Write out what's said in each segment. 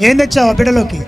ఏం తెచ్చావు ఆ బిడ్డలోకి?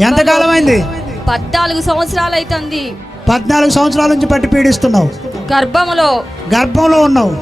ఎంతకాలం అయింది పద్నాలుగు సంవత్సరాలు అవుతుంది పద్నాలుగు సంవత్సరాల నుంచి పట్టి పీడిస్తున్నావు. గర్భములో. గర్భంలో ఉన్నావు.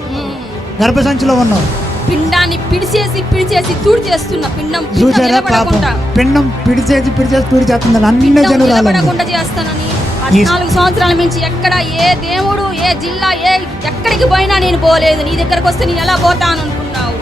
గర్భసంచిలో ఉన్నావు. పిండాన్ని పిడిచేసి పిడిచేసి తూడి చేస్తున్న పిండం చూసారా పాపం? పిండం పిడిచేసి పిడిచేసి పిడి చేస్తుందని అన్ని నిలబడకుండా చేస్తానని. పద్నాలుగు సంవత్సరాల నుంచి ఎక్కడ ఏ దేవుడు ఏ జిల్లా ఏ ఎక్కడికి పోయినా నేను పోలేదు. నీ దగ్గరకు వస్తే నేను ఎలా పోతాను అనుకున్నావు?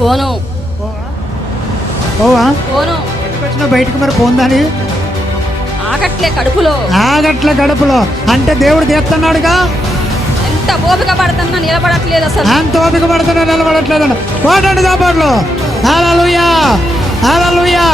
పోను. ఓవా పోను. ఎక్కడికి బయటకు మరి పోందని? ఆగట్లే కడుపులో. ఆగట్ల గడపలో అంటే దేవుడు తీస్తున్నాడుగా ఎంత ఓపిక పడతానో నిలబడట్లేదు అసలు. అంత ఓపిక పడుతున్నా నిలబడట్లేదండి కోటండి దాపాట్లు హాలూయా హాలూయా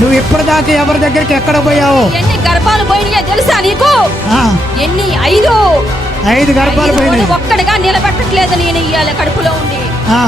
నువ్వు ఇప్పటిదాకా ఎవరి దగ్గరికి ఎక్కడ పోయావు? ఎన్ని గర్భాలు పోయినాయో తెలుసా నీకు? ఎన్ని? ఐదు. ఐదు గర్భాలు పోయినాయి. ఒక్కడిగా నిలబెట్టట్లేదు నేను ఇయ్యాలి కడుపులో ఆ,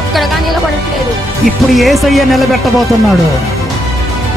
ఒక్కడిగా నిలబడట్లేదు. ఇప్పుడు ఏసయ్య నిలబెట్టబోతున్నాడు.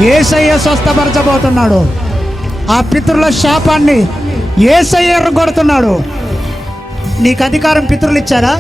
ఏసయ్య స్వస్థపరచబోతున్నాడు. ఆ పితరుల శాపాన్ని ఏసయ్య ఎర్రగొడుతున్నాడు. నీకు అధికారం పితరులు ఇచ్చారా?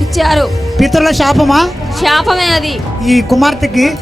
ఇచ్చారు. పితరుల శాపమా? శాపమే అది. ఈ కుమార్తెకి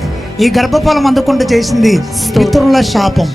ఈ గర్భఫలం అందుకుంటూ చేసింది పితరుల శాపం.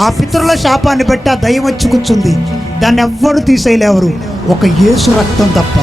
ఆ పితరుల శాపాన్ని బట్టి ఆ దయ్యం వచ్చి కూర్చుంది. దాన్ని ఎవ్వరు తీసేయలేవరు. ఒక యేసు రక్తం తప్ప.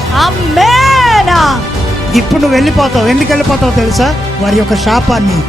ఇప్పుడు నువ్వు వెళ్ళిపోతావు. ఎందుకు వెళ్ళిపోతావు తెలుసా? వారి యొక్క శాపాన్ని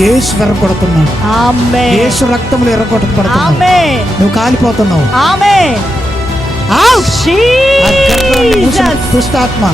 యేసు ఎర్రగొడుతున్నాడు రక్తంలో ఎర్రగొట్టబడుతున్నాడు ఆమేన్. నువ్వు కాలిపోతున్నావు. ఆమేన్. ఆవ్! ఆ గర్భాన్ని మూసిన జీసస్ దుష్టాత్మ